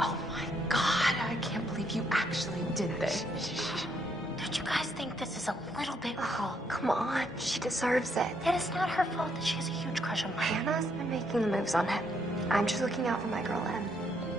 Oh my god, I can't believe you actually did this. Don't you guys think this is a little bit oh, cruel? Oh, come on, she deserves it. It is not her fault that she has a huge crush on Mike. Hannah's been making the moves on him. I'm just looking out for my girl, Em.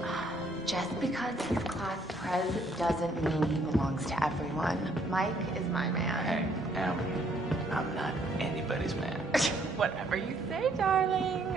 Just because he's class prez doesn't mean he belongs to everyone. Mike is my man. Hey, Em, I'm not anybody's man. Whatever you say, darling.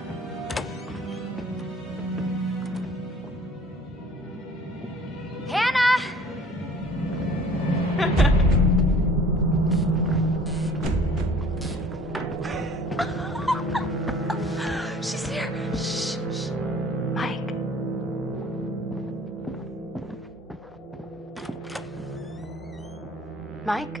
Mike?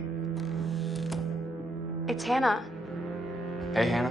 It's Hannah. Hey, Hannah.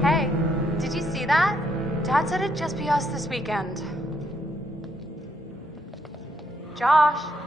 Hey, did you see that? Dad said it'd just be us this weekend. Josh.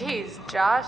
Jeez, Josh.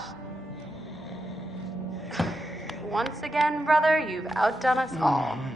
Once again, brother, you've outdone us all. Mm.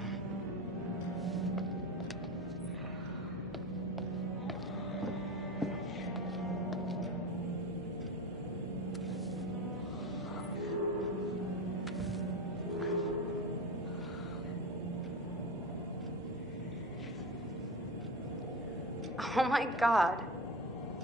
Oh my god.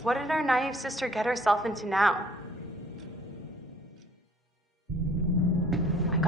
What did our naive sister get herself into now?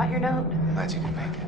Got your note. Glad you could make it.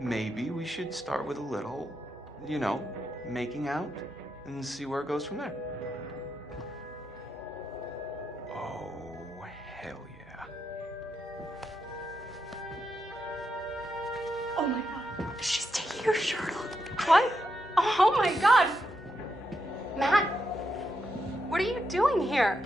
Maybe we should start with a little, you know, making out and see where it goes from there. Oh, hell yeah. Oh my god. She's taking her shirt off. What? Oh my god. Matt, what are you doing here?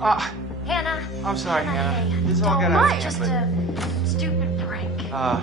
Ah, Hannah. I'm sorry, Hannah. hey, This all got out of Just a stupid prank. Uh,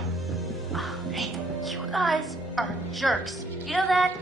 Hey, you guys are jerks. You know that?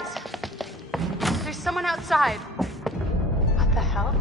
Guys, there's someone outside. What the hell?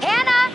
Hannah!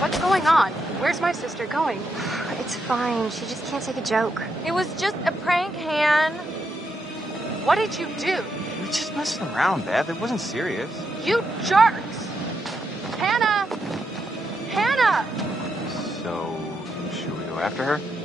What's going on? Where's my sister going? It's fine. She just can't take a joke. It was just a prank, Han. What did you do? we just messing around, Beth. It wasn't serious. You jerks! Hannah! Hannah! So, should we go after her?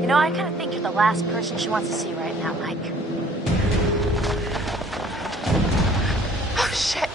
You know, I kind of think you're the last person she wants to see right now, Mike. Oh shit!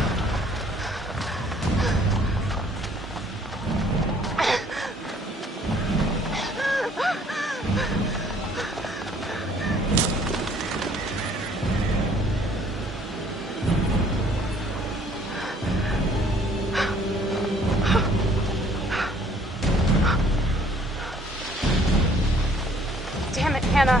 Hannah.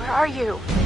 Where are you?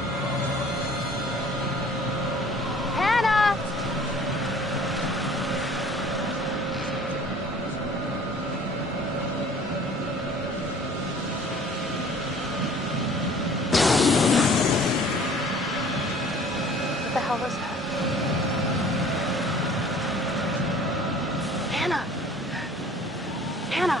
Hannah!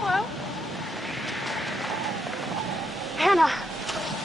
Hello? Hannah!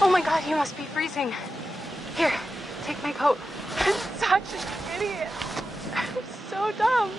Oh my god, you must be freezing. Here, take my coat. I'm such an idiot. I'm so dumb.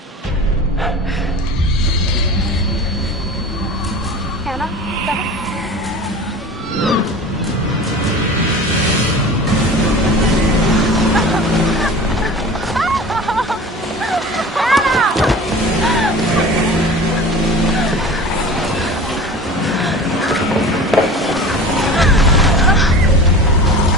Hannah? That-